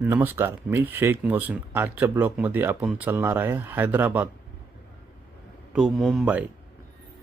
नमस्कार मी शेख मोहसिन. आजच्या ब्लॉगमध्ये आपण चालणार आहे हैदराबाद टू मुंबई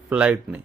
फ्लाईटने.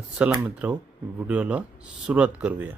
चला मित्र व्हिडिओला सुरुवात करूया.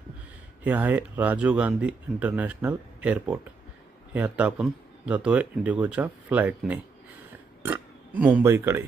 हे आहे राजीव गांधी इंटरनॅशनल एअरपोर्ट. हे आता आपण जातो आहे इंडिगोच्या फ्लाईटने. मुंबईकडे.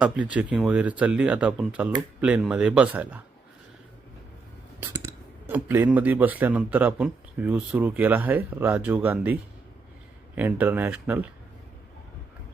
आपली चेकिंग वगैरे चालली आता आपण चाललो प्लेनमध्ये बसायला. प्लेनमध्ये बसल्यानंतर आपण व्ह्यू सुरू केला आहे राजीव गांधी इंटरनॅशनल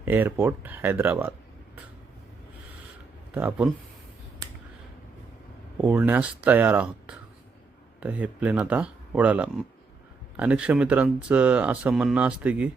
एअरपोर्ट हैदराबाद. तर आपण उडण्यास तयार आहोत. तर हे प्लेन आता उडाला अनेकशा मित्रांचं असं म्हणणं असते की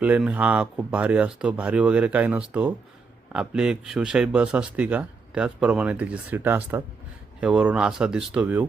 प्लेन हा खूप भारी असतो भारी वगैरे काय नसतो. आपली एक शिवशाही बस असते का त्याचप्रमाणे त्याची सीटा असतात. हे वरून असा दिसतो व्ह्यू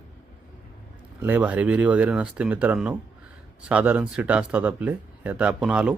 लय भारी बिरी वगैरे नसते मित्रांनो. साधारण सीटा असतात आपले. आता आपण आलो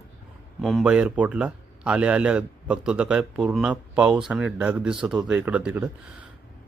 मुंबई एअरपोर्टला आल्या आल्या बघतो तर काय पूर्ण पाऊस आणि ढग दिसत होतं इकडं तिकडं.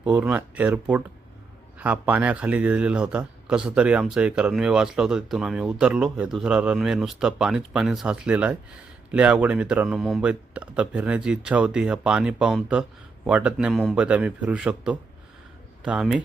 पूर्ण एअरपोर्ट हा पाण्याखाली गेलेला होता. कसं तरी आमचं एक रनवे वाचला होता तिथून आम्ही उतरलो. हे दुसरा रनवे नुसता पाणीच पाणी साचलेला आहे. लय अवघड मित्रांनो. मुंबईत आता फिरण्याची इच्छा होती. ह्या पाणी पाहून तर वाटत नाही मुंबईत आम्ही फिरू शकतो. तर आम्ही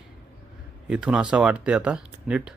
इथून असं वाटते आता नीट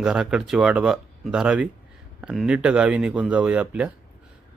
घराकडची वाट बा धरावी आणि नीट गावी निघून जाऊया आपल्या.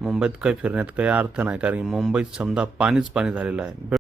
मुंबईत काही फिरण्यात काही अर्थ नाही कारण की मुंबईत समजा पाणीच पाणी झालेलं आहे.